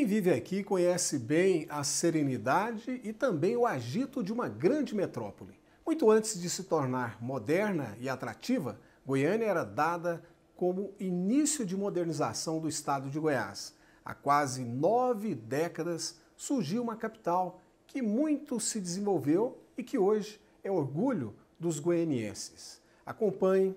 Quem vive aqui conhece bem a serenidade e também o agito de uma grande metrópole. Muito antes de se tornar moderna e atrativa, Goiânia era dada como início de modernização do estado de Goiás. Há quase nove décadas surgiu uma capital que muito se desenvolveu e que hoje é orgulho dos goianienses. Acompanhe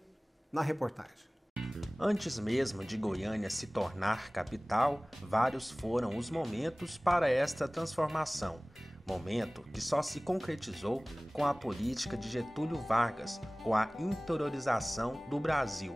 na reportagem. Antes mesmo de Goiânia se tornar capital, vários foram os momentos para esta transformação. Momento que só se concretizou com a política de Getúlio Vargas, com a interiorização do Brasil.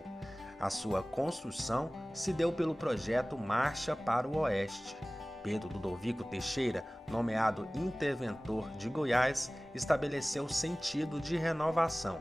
A sua construção se deu pelo projeto Marcha para o Oeste. Pedro Ludovico Teixeira, nomeado interventor de Goiás, estabeleceu sentido de renovação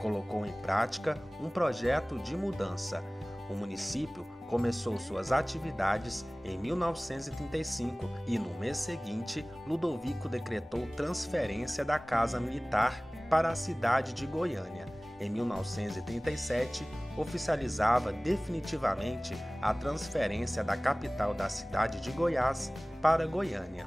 colocou em prática um projeto de mudança. O município começou suas atividades em 1935 e no mês seguinte, Ludovico decretou transferência da Casa Militar para a cidade de Goiânia. Em 1937, oficializava definitivamente a transferência da capital da cidade de Goiás para Goiânia.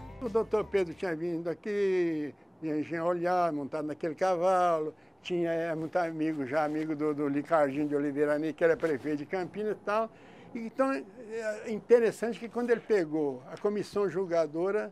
O doutor Pedro tinha vindo aqui, tinha olhar, montado naquele cavalo, tinha é, muito amigo, já amigo do, do Licardinho de Oliveira que era prefeito de Campinas e tal. Então, é interessante que quando ele pegou a comissão julgadora,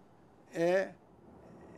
é,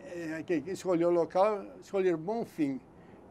é que escolheu o local, escolheram Bonfim.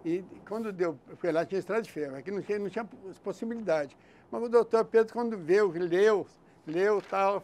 E quando deu, foi lá, tinha estrada de ferro, aqui não tinha, não tinha possibilidade. Mas o doutor Pedro, quando veio, leu, leu tal,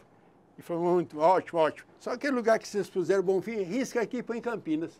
e falou muito, ótimo, ótimo. Só aquele lugar que vocês puseram Bonfim, risca aqui e põe em Campinas.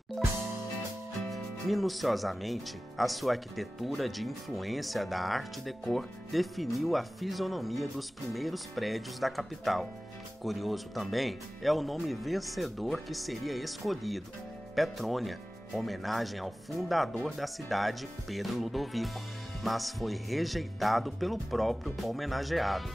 Minuciosamente, a sua arquitetura de influência da arte decor definiu a fisionomia dos primeiros prédios da capital. Curioso também é o nome vencedor que seria escolhido, Petrônia, homenagem ao fundador da cidade, Pedro Ludovico, mas foi rejeitado pelo próprio homenageado.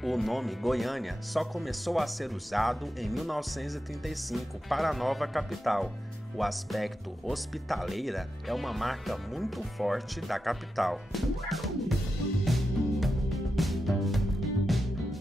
O nome Goiânia só começou a ser usado em 1935 para a nova capital, o aspecto hospitaleira é uma marca muito forte da capital.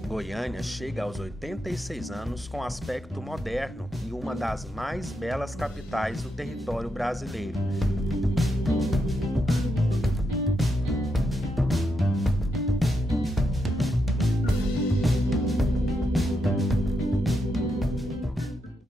Goiânia chega aos 86 anos com aspecto moderno e uma das mais belas capitais do território brasileiro.